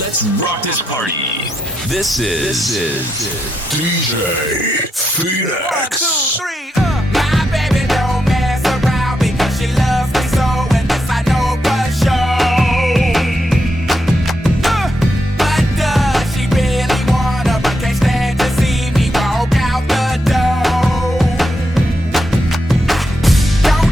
Let's rock this party. This is, this is DJ Phoenixx. One, two, three.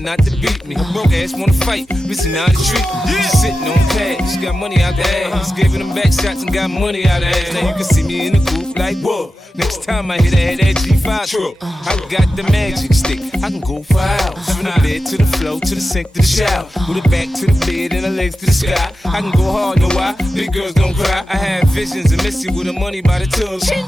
not to beat me. Broke ass wanna fight, we see the treat. Yeah. Sitting on cash, got money out the ass. Uh-huh. Giving them back shots and got money out the ass. Now you can see me in the group like, whoa. Next time I hit a head at G5 truck, I got the magic stick. I can go wild. From the bed to the floor to the sink to the shower. With a back to the bed and the legs to the sky. I can go hard, know why? Big girls don't cry. I have visions of Missy with the money by the tub. Ching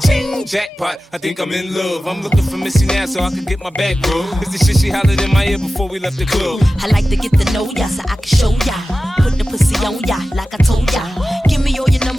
ching, jackpot. I think I'm in love. I'm looking for Missy now so I can get my back, bro. It's the shit she hollered in my ear before we left the club. I like to get to know ya so I can show ya. Put the pussy on ya like I told ya.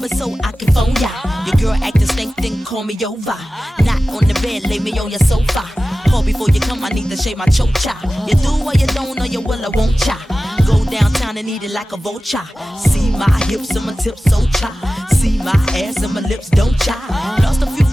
Numbers so I can phone ya. Your girl acting stink, then call me over. Not on the bed, lay me on your sofa. Call before you come, I need to shave my chocha. You do or you don't, or you will, I won't cha. Go downtown and eat it like a vulture. See my hips and my tips so cha. See my ass and my lips don't cha. Lost a few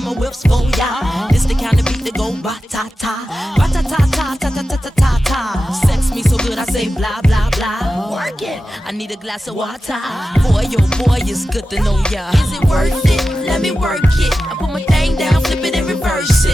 in my whips for ya. This the kind of beat that go ba ta ta, ba ta ta ta ta ta ta ta ta ta. Sex me so good I say blah blah blah. Work it. I need a glass of water. Boy, yo boy, it's good to know ya. Is it worth it? Let me work it. I put my thing down, flip it and reverse it.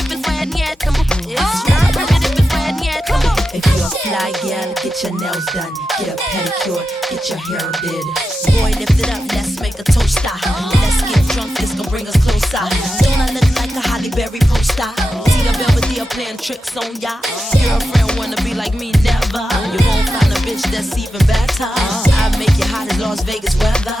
Nails done, get a pedicure, get your hair did. Boy, lift it up, let's make a toast. Ah. Let's get drunk, this gon' bring us closer. Don't I look like a Halle Berry poster? See the Belvedere playing tricks on ya. Girlfriend wanna be like me, never. You won't find a bitch that's even better. I make you hot as Las Vegas weather.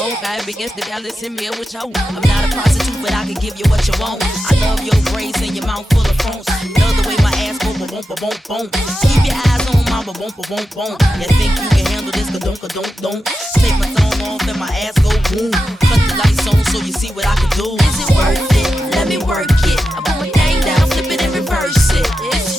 Backwards. Okay, begins gal that's in me with you. Oh. I'm not a prostitute, but I can give you what you want. I love your braids and your mouth full of phones. Love the way my ass go, ba boom, ba boom, boom. Keep your eyes on my ba boom, ba boom, boom. You think you can handle this? Ka don't, ka don't, don't. Take my thumb off and my ass go boom. Cut the lights on so you see what I can do. Is it worth it? Let me work it. I put my thing down, flip it and reverse it. It's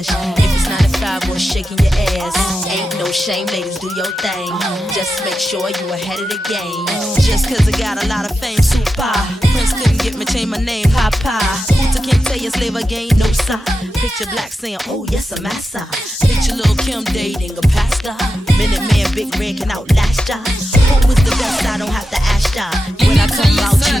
cash. If it's 95 or shaking your ass. Ain't no shame, ladies, do your thing. Just make sure you ahead of the game. Just cause I got a lot of fame, super. Prince couldn't get me, change my name, Papa. Hooter can't tell you slave again, no sign. Picture black saying, oh yes, I'm a massa. Picture Lil' Kim dating a pastor. Minute man, big red can outlast ya. Who was the best? I don't have to ask ya. When I come out, you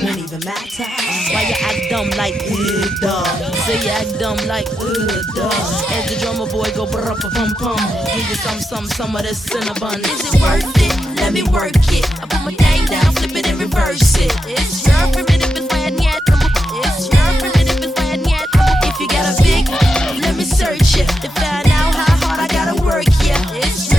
won't even matter. Why you act dumb like ugh, duh? Say you act dumb like ugh, duh. As the drummer boy go brr pum pum. Give you some, some, some of this cinnamon. Is it worth it? Let me work it. I put my thing down, flip it and reverse it. It's your primitive and when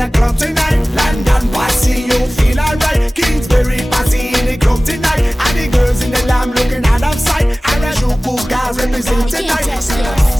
the club tonight. London Posse, you feel alright. Kingsbury Posse in the club tonight. And the girls in the lamb looking out of sight. And the Shuku guys represent tonight.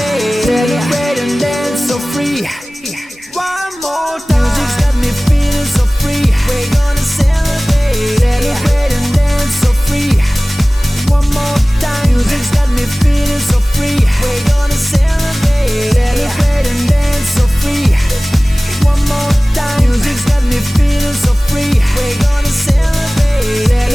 free.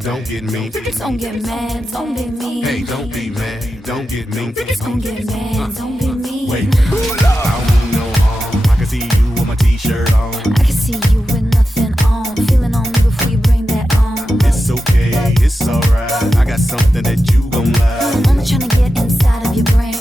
Don't get mad, don't be mean. Hey, don't be mad, don't get mean. Don't get mad, don't be mean. Uh, wait, I don't mean no harm. Um, I can see you with my t-shirt on. I can see you with nothing on. Feeling on me before you bring that on. It's okay, it's alright. I got something that you gon' like. I'm only trying to get inside of your brain.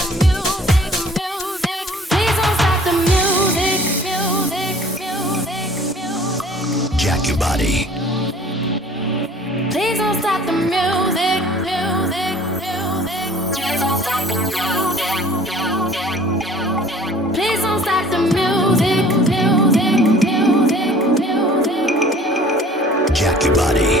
Jackie Body.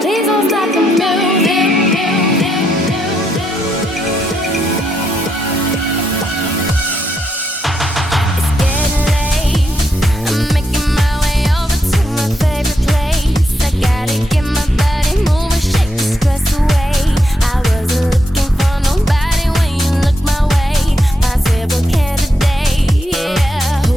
Please don't stop the music.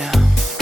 Now.